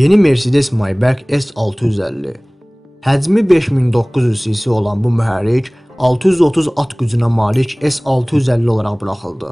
Yeni Mercedes Maybach S650. Həcmi 5900 cc olan bu mühərrik 630 at gücünə malik S650 olaraq buraxıldı.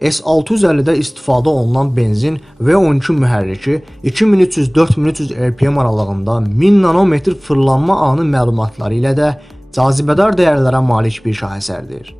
S650-də istifadə olunan benzin V12 mühərriki 2300-4300 RPM aralığında 1000 nanometr fırlanma anı məlumatları ilə də cazibədar dəyərlərə malik bir şahesərdir.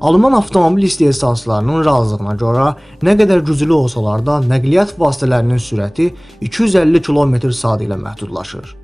Alman avtomobil istehsalçılarının razılığına görə nə qədər güclü olsalar da nəqliyyat vasitələrinin sürəti 250 km/saat ilə məhdudlaşır.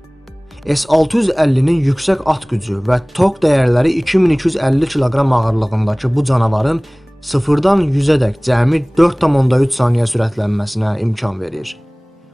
S650-nin yüksək at gücü və tork dəyərləri 2250 kq ağırlığındakı bu canavarın 0-dan 100-ədək cəmi 4.3 saniyə sürətlənməsinə imkan verir.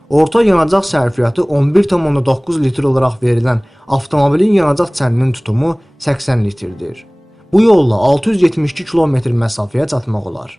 Orta yanacaq sərfiyyatı 11.9 litr olaraq verilən avtomobilin yanacaq çəninin tutumu 80 litrdir. Bu yolla 672 kilometr məsafəyə çatmaq olar.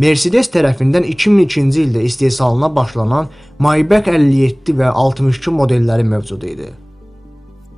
Mercedes tərəfindən 2002-ci ildə istehsalına başlanan Maybach 57 və 62 modelləri mövcud idi.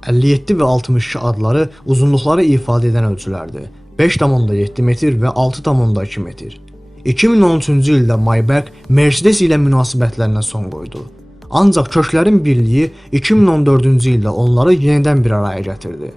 57 və 62 adları uzunluqları ifadə edən ölçülərdir. 5.7 metr və 6.2 metr. 2013-cü ildə Maybach Mercedes ilə münasibətlərinə son qoydu. Ancaq köklərin birliyi 2014-cü ildə onları yenidən bir araya gətirdi.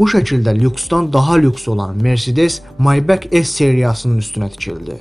Bu şəkildə lüksdən daha lüks olan Mercedes Maybach S seriyasının üstünə tikildi.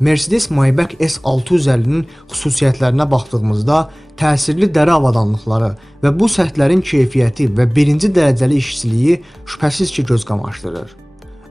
Mercedes Maybach S650-nin xüsusiyyətlərinə baxdığımızda təsirli dəri avadanlıqları və bu səthlərin keyfiyyəti və birinci dərəcəli işçiliyi şübhəsiz ki göz qamaşdırır.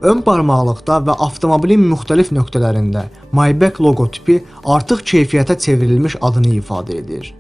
Ön barmaqlıqda və avtomobilin müxtəlif nöqtələrində Maybach loqotipi artıq keyfiyyətə çevrilmiş adını ifadə edir.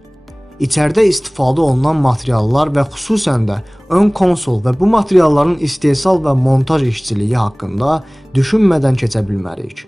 İçəridə istifadə olunan materiallar və xüsusən də ön konsol və bu materialların istehsal və montaj işçiliyi haqqında düşünmədən keçə bilmərik.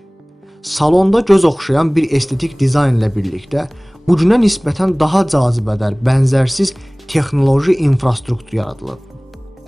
Salonda göz oxşayan bir estetik dizayn ilə birlikdə bu günə nisbətən daha cazibədar, bənzərsiz texnoloji infrastruktur yaradılıb.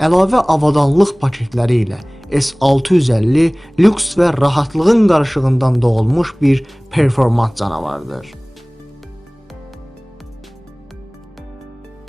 Əlavə avadanlıq paketləri ilə S650 lüks və rahatlığın qarışığından doğulmuş bir performans canavarıdır.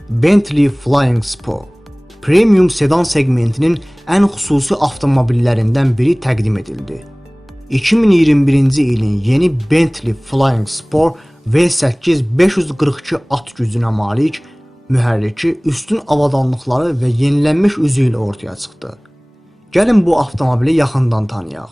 Bentley Flying Spur premium sedan segmentinin ən xüsusi avtomobillərindən biri təqdim edildi. 2021-ci ilin yeni Bentley Flying Spur V8 542 at gücünə malik mühərriki üstün avadanlıqları və yenilənmiş üzü ilə ortaya çıxdı. Gəlin bu avtomobili yaxından tanıyaq.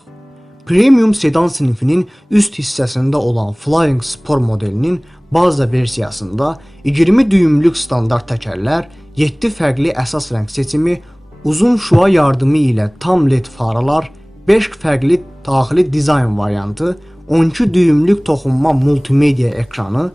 Premium sedan sinifinin üst hissəsində olan Flying Spur modelinin baza versiyasında 20 düyümlük standart təkərlər, 7 fərqli əsas rəng seçimi, uzun şua yardımı ilə tam led faralar, 5 fərqli daxili dizayn variantı, 12 düyümlük toxunma multimedia ekranı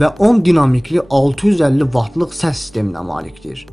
və 10 dinamikli 650 vatlıq səs sisteminə malikdir.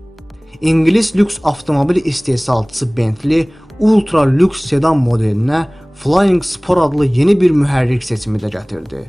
İngilis lüks avtomobil istehsalçısı Bentley ultra lüks sedan modelinə Flying Spur adlı yeni bir mühərrik seçimi də gətirdi.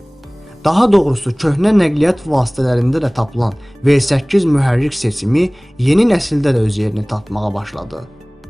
Daha doğrusu köhnə nəqliyyat vasitələrində də tapılan V8 mühərrik seçimi yeni nəsildə də öz yerini tapmağa başladı.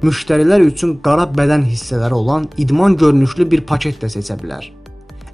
Müştərilər üçün qara bədən hissələri olan idman görünüşlü bir paket də seçə bilər.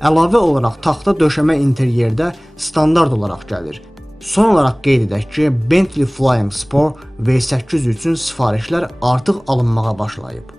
Əlavə olaraq taxta döşəmə interyerdə standart olaraq gəlir. Son olaraq qeyd edək ki, Bentley Flying Spur V8 üçün sifarişlər artıq alınmağa başlayıb.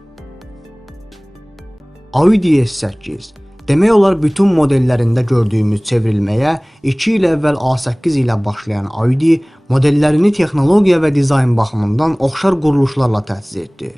Audi S8 Demək olar bütün modellərində gördüyümüz çevrilməyə 2 il əvvəl A8 ilə başlayan Audi modellərini texnologiya və dizayn baxımından oxşar quruluşlarla təchiz etdi.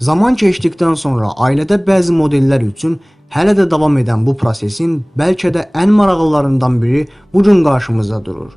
Zaman keçdikdən sonra ailədə bəzi modellər üçün hələ də davam edən bu prosesin bəlkə də ən maraqlılarından biri bu gün qarşımızda durur.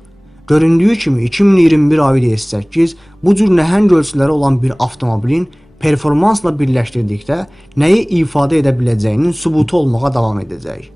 Göründüyü kimi 2021 Audi S8 bu cür nəhəng ölçüləri olan bir avtomobilin performansla birləşdirdikdə nəyi ifadə edə biləcəyinin sübutu olmağa davam edəcək.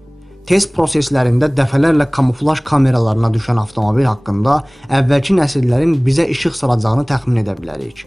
Test proseslərində dəfələrlə kamuflaj kameralarına düşən avtomobil haqqında əvvəlki nəsillərin bizə işıq salacağını təxmin edə bilərik.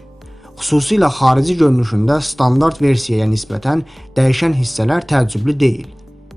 Xüsusilə xarici görünüşündə standart versiyaya nisbətən dəyişən hissələr təəccüblü deyil.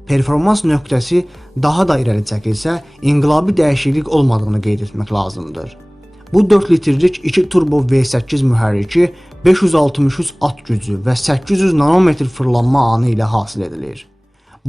Performans nöqtəsi daha da irəli çəkilsə, inqilabi dəyişiklik olmadığını qeyd etmək lazımdır. Bu 4 litrlik 2 turbo V8 mühərriki 563 at gücü və 800 nanometr fırlanma anı ilə hasil edilir.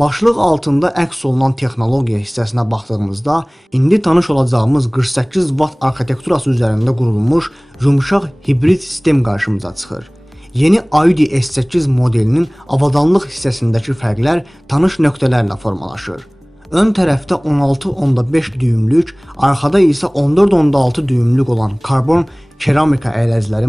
Başlıq altında əks olunan texnologiya hissəsinə baxdığımızda, indi tanış olacağımız 48 watt arxitekturası üzərində qurulmuş yumşaq hibrid sistem qarşımıza çıxır. Yeni Audi S8 modelinin avadanlıq hissəsindəki fərqlər tanış nöqtələrlə formalaşır. Ön tərəfdə 16.5 düymlük, arxada isə 14.6 düymlük olan karbon keramika əyləciləri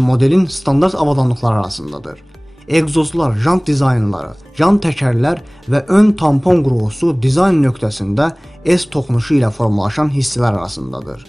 modelin standart avadanlıqları arasındadır. Egzozlar, jant dizaynları, yan təkərlər və ön tampon qurğusu dizayn nöqtəsində S toxunuşu ilə formalaşan hissələr arasındadır.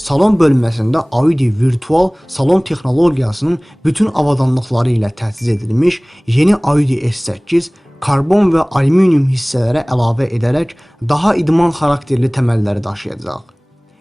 Salon bölməsində Audi virtual salon texnologiyasının bütün avadanlıqları ilə təchiz edilmiş yeni Audi S8 karbon və alüminium hissələrə əlavə edərək daha idman xarakterli təməlləri daşıyacaq.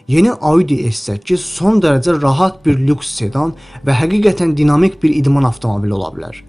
Yeni Audi S8 son dərəcə rahat bir lüks sedan və həqiqətən dinamik bir idman avtomobili ola bilər.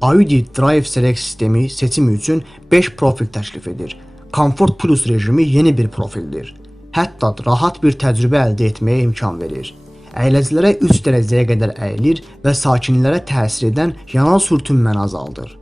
Audi Drive Select sistemi seçimi üçün 5 profil təklif edir. Comfort Plus rejimi yeni bir profildir. Hətta rahat bir təcrübə əldə etməyə imkan verir. Əyləcilərə 3 dərəcəyə qədər əyilir və sakinlərə təsir edən yanal sürtünməni azaldır.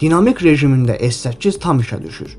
Dinamik rejimində S8 tam işə düşür.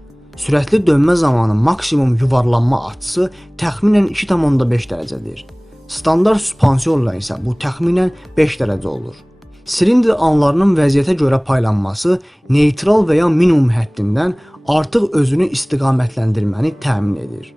Sürətli dönmə zamanı maksimum yuvarlanma açısı təxminən 2.5 dərəcədir. Standart suspansiyorla isə bu təxminən 5 dərəcə olur. Silindr anlarının vəziyyətə görə paylanması neytral və ya minimum həddindən artıq özünü istiqamətləndirməni təmin edir.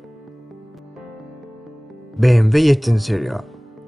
BMW 7-ci seriya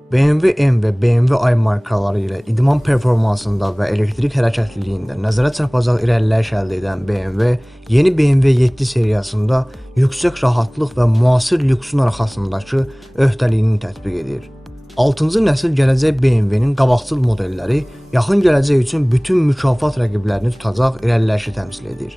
BMW M və BMW i markaları ilə idman performansında və elektrik hərəkətliliyində nəzərə çarpacaq irəliləyiş əldə edən BMW yeni BMW 7 seriyasında yüksək rahatlıq və müasir lüksun arxasındakı öhdəliyini tətbiq edir. 6-cı nəsil gələcək BMW-nin qabaqcıl modelləri yaxın gələcək üçün bütün mükafat rəqiblərini tutacaq irəliləyişi təmsil edir.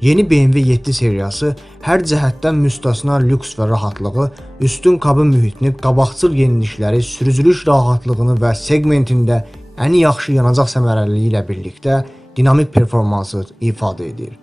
Yeni BMW 7 seriyası hər cəhətdən müstəsna lüks və rahatlığı, üstün kabin mühitini, qabaqcıl yenilikləri, sürücülük rahatlığını və segmentində ən yaxşı yanacaq səmərəliliyi ilə birlikdə dinamik performansı ifadə edir.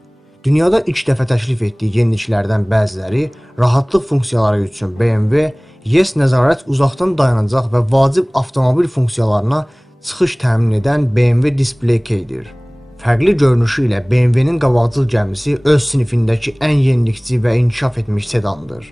Dünyada ilk dəfə təklif etdiyi yeniliklərdən bəziləri rahatlıq funksiyaları üçün BMW Yes nəzarət uzaqdan dayanacaq və vacib avtomobil funksiyalarına çıxış təmin edən BMW Display Key-dir. Fərqli görünüşü ilə BMW-nin qabaqcıl gəmisi öz sinifindəki ən yenilikçi və inkişaf etmiş sedandır.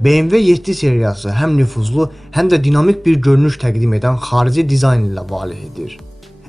BMW 7 seriyası həm nüfuzlu, həm də dinamik bir görünüş təqdim edən xarici dizayn ilə valehdir.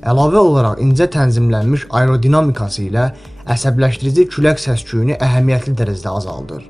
Əlavə olaraq incə tənzimlənmiş aerodinamikası ilə əsəbləşdirici külək səs-küyünü əhəmiyyətli dərəcədə azaldır.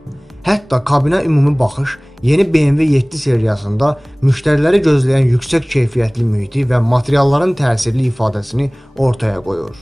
Hətta kabinə ümumi baxış yeni BMW 7 seriyasında müştəriləri gözləyən yüksək keyfiyyətli mühiti və materialların təsirli ifadəsini ortaya qoyur.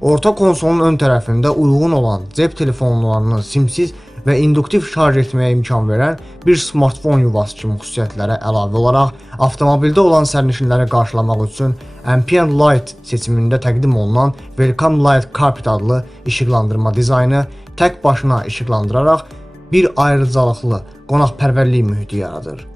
Orta konsolun ön tərəfində uyğun olan cep telefonlarını simsiz və induktiv şarj etməyə imkan verən bir smartfon yuvası kimi xüsusiyyətlərə əlavə olaraq avtomobildə olan sərnişinləri qarşılamaq üçün Ambient Light seçimində təqdim olunan Welcome Light Carpet adlı işıqlandırma dizaynı tək başına işıqlandıraraq bir ayrıcalıqlı qonaqpərvərlik mühiti yaradır.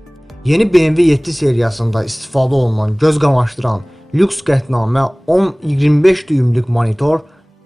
Yeni BMW 7 seriyasında istifadə olunan göz qamaşdıran lüks qətnamə 10-25 düymlük monitor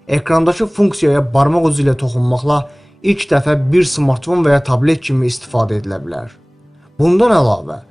ekrandakı funksiyaya barmaq ucu ilə toxunmaqla ilk dəfə bir smartfon və ya tablet kimi istifadə edilə bilər. Bundan əlavə,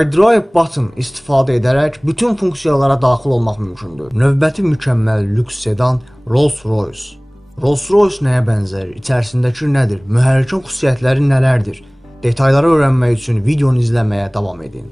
iDrive button istifadə edərək bütün funksiyalara daxil olmaq mümkündür. Növbəti mükəmməl lüks sedan Rolls-Royce Rolls-Royce nəyə bənzər? İçərisindəki nədir? Mühərrikin xüsusiyyətləri nələrdir? Detayları öyrənmək üçün videonu izləməyə davam edin.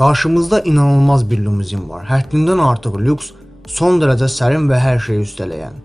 Qarşımızda inanılmaz bir limuzin var. Həddindən artıq lüks, son dərəcə sərin və hər şeyi üstələyən.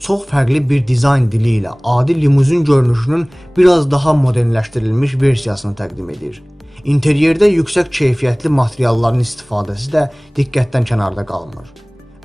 Çox fərqli bir dizayn dili ilə adi limuzin görünüşünün biraz daha modernləşdirilmiş versiyasını təqdim edir. İnteryerdə yüksək keyfiyyətli materialların istifadəsi də diqqətdən kənarda qalmır.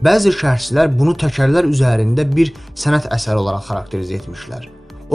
Bəzi şərhçilər bunu təkərlər üzərində bir sənət əsəri olaraq xarakterizə etmişlər.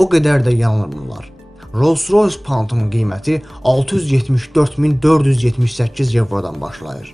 O qədər də yanılmırlar. Rolls-Royce Phantom-un qiyməti 674478 avrodan başlayır.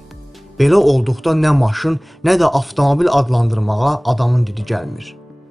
Belə olduqda nə maşın, nə də avtomobil adlandırmağa adamın dili gəlmir.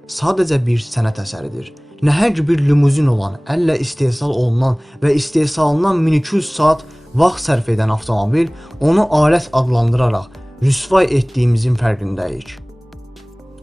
Sadəcə bir sənət əsəridir. Nəhəng bir limuzin olan, əllə istehsal olunan və istehsalından 1200 saat vaxt sərf edən avtomobil onu alət adlandıraraq rüsvay etdiyimizin fərqindəyik.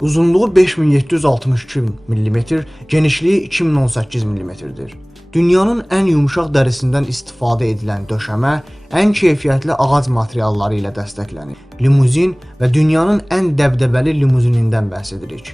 Uzunluğu 5762 mm, genişliyi 2018 mm-dir. Dünyanın ən yumşaq dərisindən istifadə edilən döşəmə ən keyfiyyətli ağac materialları ilə dəstəklənir. Limuzin və dünyanın ən dəbdəbəli limuzinindən bəhs edirik.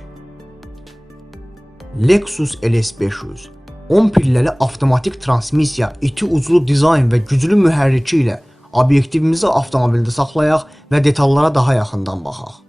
Lexus LS500 10 pilləli avtomatik transmissiya, iti uclu dizayn və güclü mühərriki ilə obyektivimizi avtomobildə saxlayaq və detallara daha yaxından baxaq.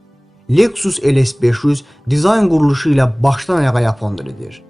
Lexus LS500 dizayn quruluşu ilə başdan ayağa yapon dilidir.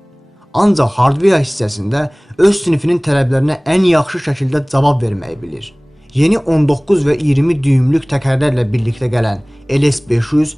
Ancaq hardware hissəsində öz sinifinin tələblərinə ən yaxşı şəkildə cavab verməyi bilir. Yeni 19 və 20 düymlük təkərlərlə birlikdə gələn LS500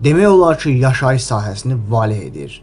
demək olar ki, yaşayış sahəsini valeh edir.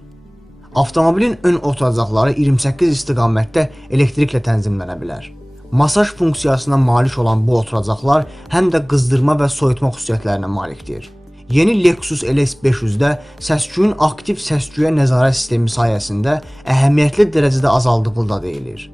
Avtomobilin ön oturacaqları 28 istiqamətdə elektriklə tənzimlənə bilər. Masaj funksiyasına malik olan bu oturacaqlar həm də qızdırma və soyutma xüsusiyyətlərinə malikdir. Yeni Lexus LS500-də səs-küyün aktiv səs-küyə nəzarət sistemi sayəsində əhəmiyyətli dərəcədə azaldığı da deyilir.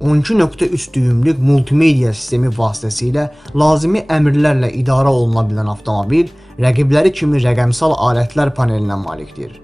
12.3 düymlük multimedia sistemi vasitəsilə lazımi əmrlərlə idarə oluna bilən avtomobil rəqibləri kimi rəqəmsal alətlər panelinə malikdir.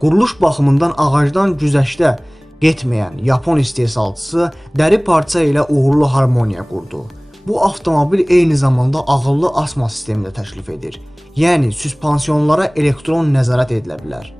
Quruluş baxımından ağacdan güzəştə getməyən Yapon istehsalçısı dəri parça ilə uğurlu harmoniya qurdu. Bu avtomobil eyni zamanda ağıllı asma sistemini də təklif edir. Yəni süspansiyonlara elektron nəzarət edilə bilər.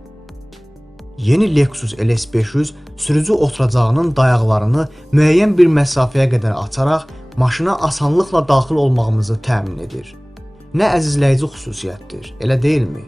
Yeni Lexus LS500 sürücü oturacağının dayaqlarını müəyyən bir məsafəyə qədər açaraq maşına asanlıqla daxil olmağımızı təmin edir. Nə əzizləyici xüsusiyyətdir, elə deyilmi?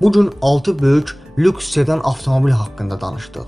Bu gün 6 böyük lüks sedan avtomobil haqqında danışdıq.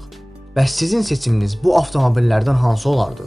Bəs sizin seçiminiz bu avtomobillərdən hansı olardı?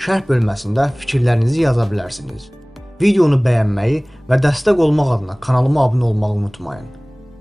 Şərh bölməsində fikirlərinizi yaza bilərsiniz. Videonu bəyənməyi və dəstək olmaq adına kanalıma abunə olmağı unutmayın.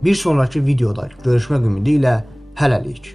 Bir sonraki videoda görüşmək ümidi ilə hələlik.